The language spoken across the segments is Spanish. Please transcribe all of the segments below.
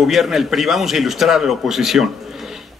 gobierna el PRI, vamos a ilustrar a la oposición.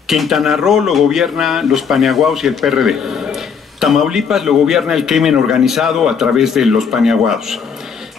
Quintana Roo lo gobierna los Paniaguados y el PRD. Tamaulipas lo gobierna el crimen organizado a través de los Paniaguados.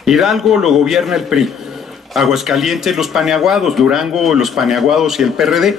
Hidalgo lo gobierna el PRI. Aguascalientes los Paniaguados, Durango los Paniaguados y el PRD.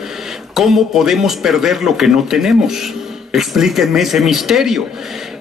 ¿Cómo podemos perder lo que no tenemos? Explíquenme ese misterio.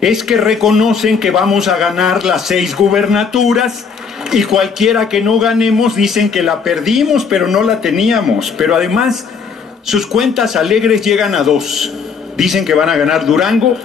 Es que reconocen que vamos a ganar las seis gubernaturas y cualquiera que no ganemos dicen que la perdimos, pero no la teníamos. Pero además, sus cuentas alegres llegan a dos. Dicen que van a ganar Durango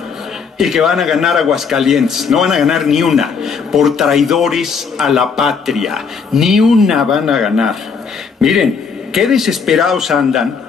y que van a ganar Aguascalientes. No van a ganar ni una por traidores a la patria. Ni una van a ganar. Miren, qué desesperados andan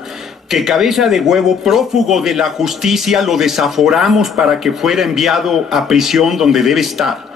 que cabeza de huevo prófugo de la justicia lo desaforamos para que fuera enviado a prisión donde debe estar.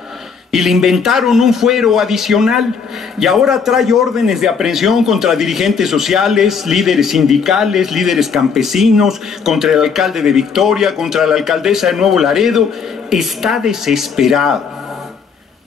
Y le inventaron un fuero adicional y ahora trae órdenes de aprehensión contra dirigentes sociales, líderes sindicales, líderes campesinos, contra el alcalde de Victoria, contra la alcaldesa de Nuevo Laredo. Está desesperado.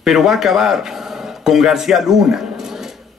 Pero va a acabar con García Luna,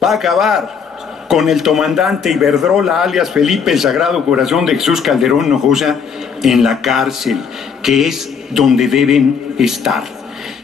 va a acabar con el comandante Iberdrola, alias Felipe el Sagrado Corazón de Jesús Calderón Nojosa, en la cárcel, que es donde deben estar.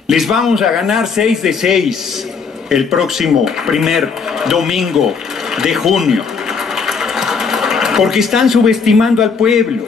Les vamos a ganar seis de seis el próximo primer domingo de junio, porque están subestimando al pueblo.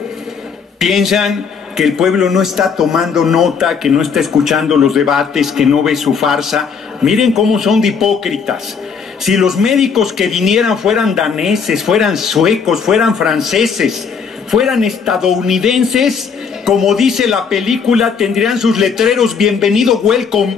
Piensan que el pueblo no está tomando nota, que no está escuchando los debates, que no ve su farsa. Miren cómo son de hipócritas. Si los médicos que vinieran fueran daneses, fueran suecos, fueran franceses, fueran estadounidenses, como dice la película, tendrían sus letreros bienvenido, welcome,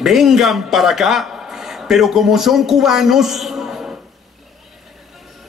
vengan para acá. Pero como son cubanos,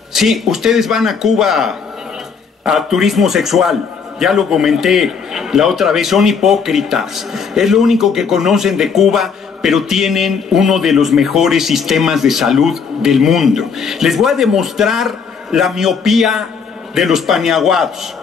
sí, ustedes van a Cuba a turismo sexual, ya lo comenté la otra vez, son hipócritas. Es lo único que conocen de Cuba, pero tienen uno de los mejores sistemas de salud del mundo. Les voy a demostrar la miopía de los paniaguados.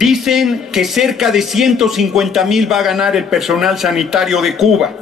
Dicen que cerca de 150 mil va a ganar el personal sanitario de Cuba.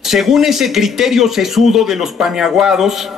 Según ese criterio sesudo de los paniaguados,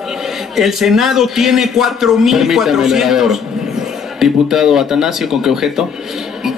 el Senado tiene 4.400. Diputado Atanasio, ¿con qué objeto?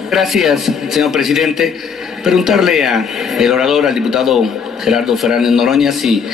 Gracias, señor presidente. Preguntarle a el orador, al diputado Gerardo Fernández Noroña, si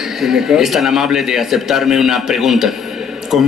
es tan amable de aceptarme una pregunta.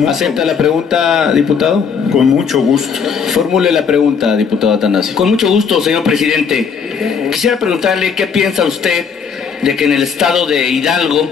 ¿Acepta la pregunta, diputado? Con mucho gusto. Formule la pregunta, diputado Atanasio. Con mucho gusto, señor presidente. Quisiera preguntarle qué piensa usted de que en el estado de Hidalgo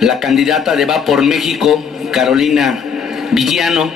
la candidata de Va por México, Carolina Villano,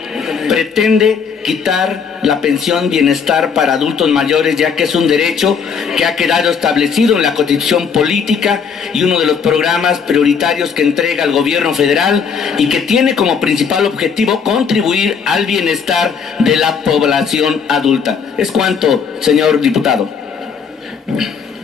pretende quitar la pensión bienestar para adultos mayores, ya que es un derecho que ha quedado establecido en la constitución política y uno de los programas prioritarios que entrega el gobierno federal y que tiene como principal objetivo contribuir al bienestar de la población adulta. ¿Es cuánto, señor diputado?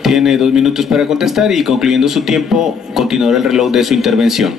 Tiene dos minutos para contestar y concluyendo su tiempo, continuará el reloj de su intervención.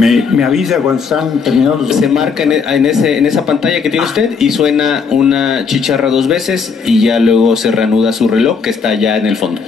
Me, avisa cuando están terminados Se marca en, en, ese, en esa pantalla que tiene usted y suena una chicharra dos veces y ya luego se reanuda su reloj que está ya en el fondo.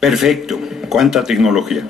Perfecto, cuánta tecnología.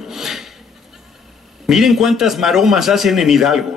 Miren cuántas maromas hacen en Hidalgo,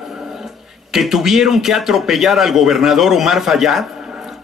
que tuvieron que atropellar al gobernador Omar Fayad,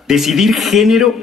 decidir género,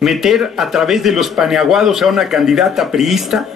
meter a través de los paneaguados a una candidata priista,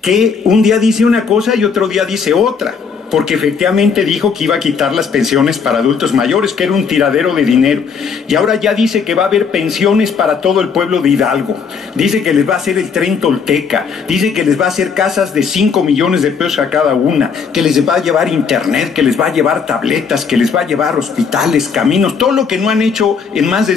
que un día dice una cosa y otro día dice otra porque efectivamente dijo que iba a quitar las pensiones para adultos mayores, que era un tiradero de dinero. Y ahora ya dice que va a haber pensiones para todo el pueblo de Hidalgo. Dice que les va a hacer el tren tolteca. Dice que les va a hacer casas de 5 millones de pesos a cada una. Que les va a llevar internet, que les va a llevar tabletas, que les va a llevar hospitales, caminos. Todo lo que no han hecho en más de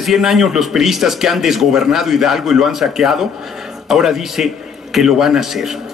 100 años los periodistas que han desgobernado Hidalgo y lo han saqueado, ahora dice que lo van a hacer.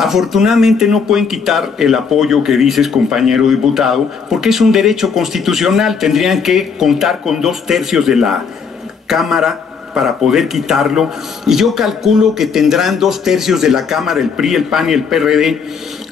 Afortunadamente no pueden quitar el apoyo que dices, compañero diputado, porque es un derecho constitucional. Tendrían que contar con dos tercios de la Cámara para poder quitarlo. Y yo calculo que tendrán dos tercios de la Cámara, el PRI, el PAN y el PRD,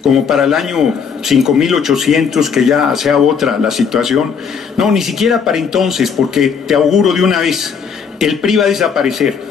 como para el año 5800, que ya sea otra la situación. No, ni siquiera para entonces, porque te auguro de una vez, el PRI va a desaparecer.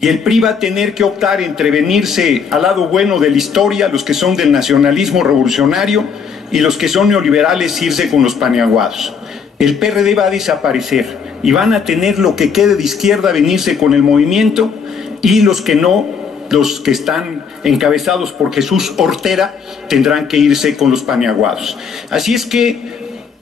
Y el PRI va a tener que optar entre venirse al lado bueno de la historia, los que son del nacionalismo revolucionario, y los que son neoliberales irse con los paneaguados. El PRD va a desaparecer y van a tener lo que quede de izquierda venirse con el movimiento y los que no, los que están encabezados por Jesús Ortera, tendrán que irse con los paneaguados. Así es que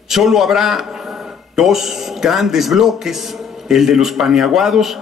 solo habrá dos grandes bloques, el de los paneaguados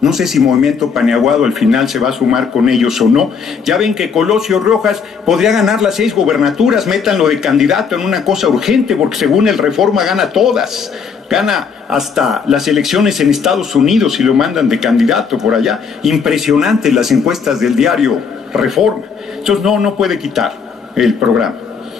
no sé si Movimiento Paneaguado al final se va a sumar con ellos o no. Ya ven que Colosio Rojas podría ganar las seis gobernaturas, métanlo de candidato en una cosa urgente, porque según el Reforma gana todas. Gana hasta las elecciones en Estados Unidos y lo mandan de candidato por allá. Impresionante las encuestas del diario Reforma. Entonces no, no puede quitar el programa,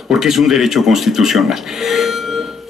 porque es un derecho constitucional.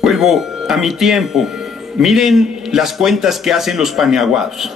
Vuelvo a mi tiempo. Miren las cuentas que hacen los paneaguados.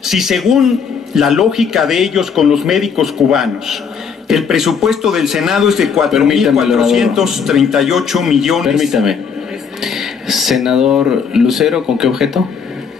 Si según la lógica de ellos con los médicos cubanos, el presupuesto del Senado es de 4.438 millones. Permítame. Senador Lucero, ¿con qué objeto?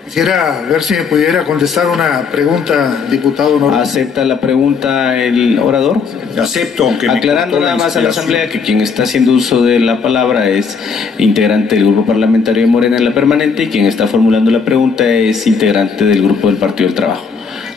Quisiera ver si me pudiera contestar una pregunta, diputado. Noroña. ¿Acepta la pregunta el orador? Acepto, aunque Aclarando nada más a la Asamblea que quien está haciendo uso de la palabra es integrante del Grupo Parlamentario de Morena en la permanente y quien está formulando la pregunta es integrante del Grupo del Partido del Trabajo.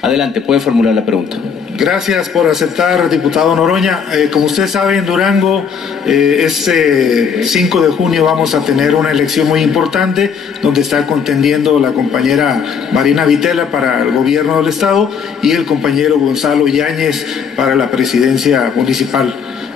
Adelante, puede formular la pregunta. Gracias por aceptar, diputado Noroña. Eh, como usted sabe, en Durango, eh, este 5 de junio vamos a tener una elección muy importante donde está contendiendo la compañera Marina Vitela para el gobierno del Estado y el compañero Gonzalo Yáñez para la presidencia municipal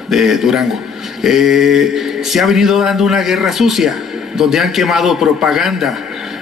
de Durango. Eh, se ha venido dando una guerra sucia donde han quemado propaganda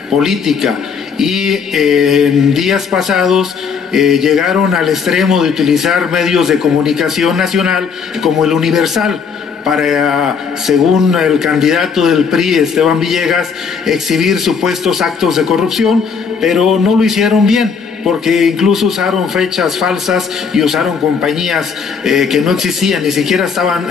política y en días pasados eh, llegaron al extremo de utilizar medios de comunicación nacional como el Universal para, según el candidato del PRI, Esteban Villegas, exhibir supuestos actos de corrupción, pero no lo hicieron bien porque incluso usaron fechas falsas y usaron compañías eh, que no existían, ni siquiera estaban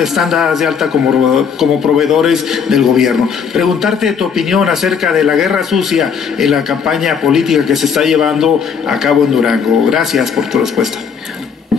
están dadas de alta como, como proveedores del gobierno. Preguntarte tu opinión acerca de la guerra sucia en la campaña política que se está llevando a cabo en Durango. Gracias por tu respuesta.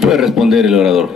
Puede responder el orador.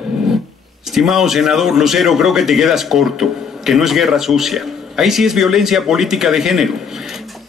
Estimado senador Lucero, creo que te quedas corto, que no es guerra sucia. Ahí sí es violencia política de género.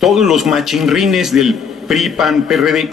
Todos los machinrines del PRI, PAN, PRD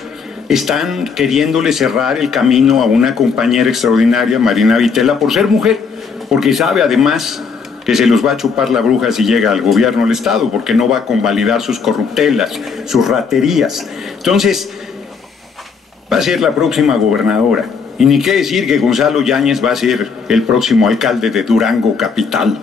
están queriéndole cerrar el camino a una compañera extraordinaria, Marina Vitela, por ser mujer, porque sabe además que se los va a chupar la bruja si llega al gobierno del Estado, porque no va a convalidar sus corruptelas, sus raterías. Entonces, va a ser la próxima gobernadora. Y ni qué decir que Gonzalo Yáñez va a ser el próximo alcalde de Durango capital.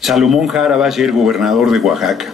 Salomón Jara va a ser gobernador de Oaxaca.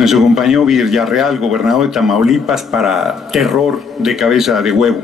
Nuestro compañero Villarreal, gobernador de Tamaulipas, para terror de cabeza de huevo.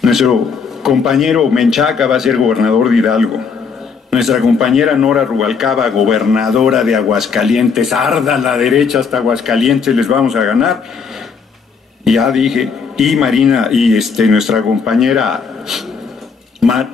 Nuestro compañero Menchaca va a ser gobernador de Hidalgo. Nuestra compañera Nora Rubalcaba, gobernadora de Aguascalientes, arda a la derecha hasta Aguascalientes, les vamos a ganar. Ya dije, y Marina, y este, nuestra compañera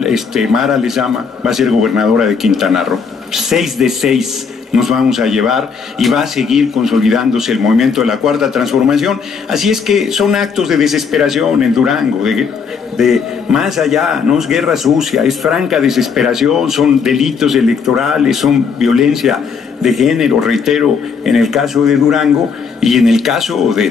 este, Mara Lezama va a ser gobernadora de Quintana Roo. Seis de seis nos vamos a llevar y va a seguir consolidándose el movimiento de la cuarta transformación. Así es que son actos de desesperación en Durango, de, de más allá, no es guerra sucia, es franca desesperación, son delitos electorales, son violencia de género, reitero, en el caso de Durango y en el caso de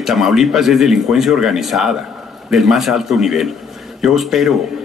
Tamaulipas es delincuencia organizada, del más alto nivel. Yo espero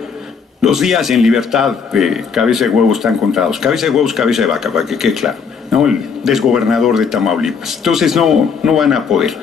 los días en libertad de cabeza de huevos están contados. Cabeza de huevos, cabeza de vaca, para que quede claro. ¿No? El desgobernador de Tamaulipas. Entonces no, no van a poder.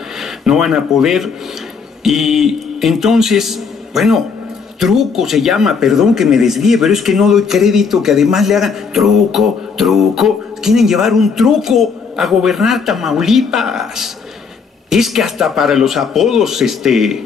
No van a poder. Y entonces, bueno, truco se llama, perdón que me desvíe, pero es que no doy crédito que además le hagan truco, truco. Quieren llevar un truco a gobernar Tamaulipas. Es que hasta para los apodos este,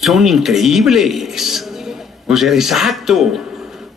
son increíbles. O sea, exacto.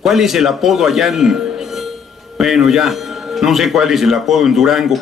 ¿Cuál es el apodo allá en... Bueno, ya, no sé cuál es el apodo en Durango.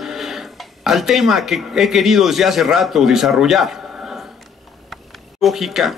Al tema que he querido desde hace rato desarrollar. Lógica,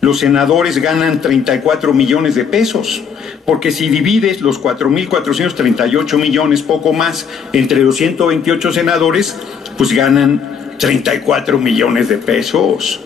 los senadores ganan 34 millones de pesos, porque si divides los 4.438 millones, poco más, entre los 128 senadores, pues ganan 34 millones de pesos.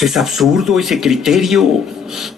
Es absurdo ese criterio,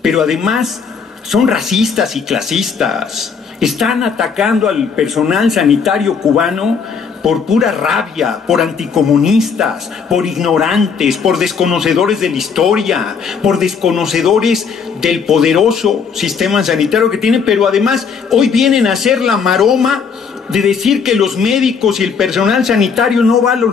pero además son racistas y clasistas. Están atacando al personal sanitario cubano por pura rabia, por anticomunistas, por ignorantes, por desconocedores de la historia, por desconocedores del poderoso sistema sanitario que tienen, pero además hoy vienen a hacer la maroma de decir que los médicos y el personal sanitario no va a los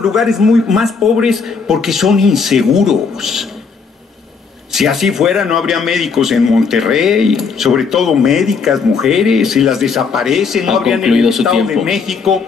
lugares muy, más pobres porque son inseguros. Si así fuera, no habría médicos en Monterrey, sobre todo médicas, mujeres, si las desaparecen, no habría en el Estado de México,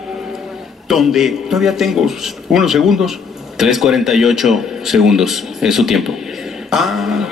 donde todavía tengo unos segundos. 3.48 segundos, es su tiempo. Ah.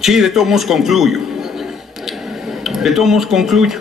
Sí, de todos modos concluyo. De todos modos concluyo.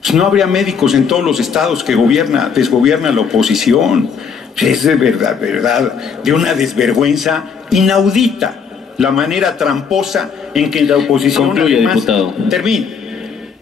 Pues no habría médicos en todos los estados que gobierna, desgobierna la oposición. Es de verdad, verdad, de una desvergüenza inaudita la manera tramposa en que la oposición. Concluye, diputado. Termino.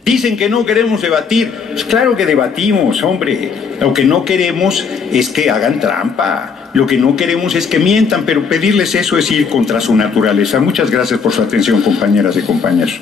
Dicen que no queremos debatir. Pues claro que debatimos, hombre. Lo que no queremos es que hagan trampa. Lo que no queremos es que mientan, pero pedirles eso es ir contra su naturaleza. Muchas gracias por su atención, compañeras y compañeros.